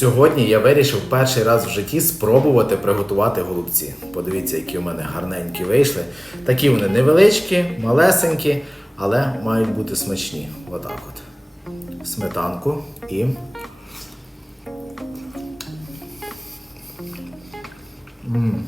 Сьогодні я вирішив перший раз в житті спробувати приготувати голубці. Подивіться, які у мене гарненькі вийшли. Такі вони невеличкі, малесенькі, але мають бути смачні. Отак от. Сметанку і. М.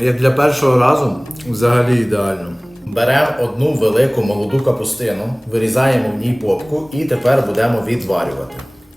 Як для першого разу, взагалі ідеально. Беремо одну велику молоду капустину, вирізаємо в ній попку і тепер будемо відварювати.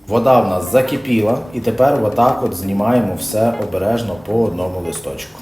Вода в нас закипіла, і тепер отак от знімаємо все обережно по одному листочку.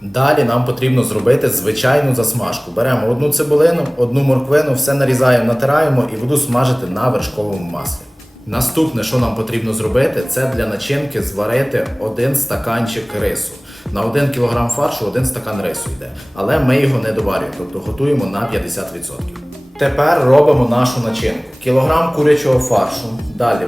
Далі нам потрібно зробити звичайну засмажку. Беремо одну цибулину, одну морквину, все нарізаємо, натираємо і буду смажити на вершковому маслі. Наступне, що нам потрібно зробити, це для начинки зварити один стаканчик рису. На 1 кг фаршу один стакан рису йде, але ми його не доварюємо, тобто готуємо на 50%. Тепер робимо нашу начинку. Кілограм курячого фаршу. Далі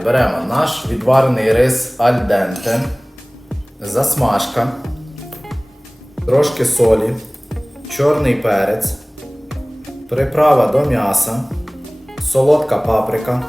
беремо наш відварений рис аль денте, засмажка, трошки солі, чорний перець, приправа до м'яса, солодка паприка,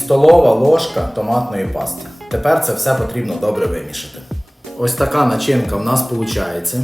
столова ложка томатної пасти. Тепер це все потрібно добре вимішати. Ось така начинка в нас виходить.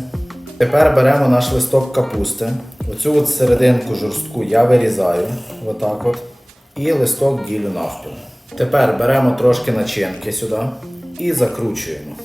Тепер беремо наш листок капусти. Оцю от серединку жорстку я вирізаю, отак от. І листок ділю навпіл. Тепер беремо трошки начинки сюди і закручуємо.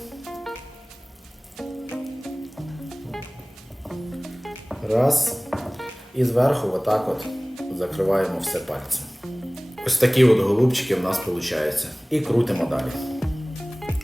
Раз. І зверху отак от закриваємо все пальцем. Ось такі от голубчики в нас виходять. І крутимо далі.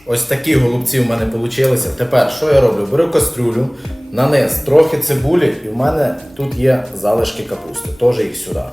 Ось такі голубці в мене вийшли. Тепер що я роблю? Беру кастрюлю, на низ трохи цибулі, і в мене тут є залишки капусти, теж їх сюди.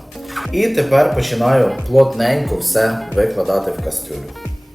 І тепер починаю плотненько все викладати в кастрюлю.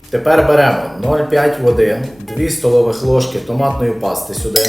Тепер беремо 0,5 води, 2 столових ложки томатної пасти сюди,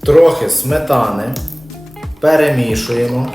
трохи сметани, перемішуємо.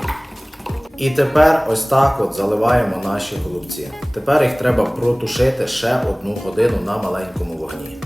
І тепер ось так от заливаємо наші голубці. Тепер їх треба протушити ще одну годину на маленькому вогні.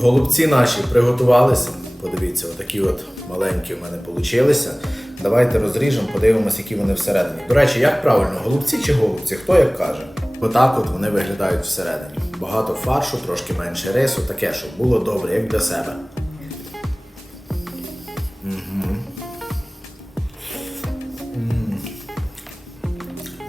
Голубці наші приготувалися. Подивіться, отакі от маленькі в мене получилися. Давайте розріжемо, подивимося, які вони всередині. До речі, як правильно, голубці чи голубці? Хто як каже? Отак от вони виглядають всередині. Багато фаршу, трошки менше рису, таке, щоб було добре, як для себе.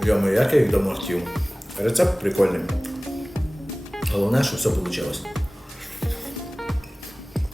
Йомо, як я їх давно хотів. Рецепт прикольний. Головне, що все вийшло.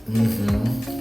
Угу.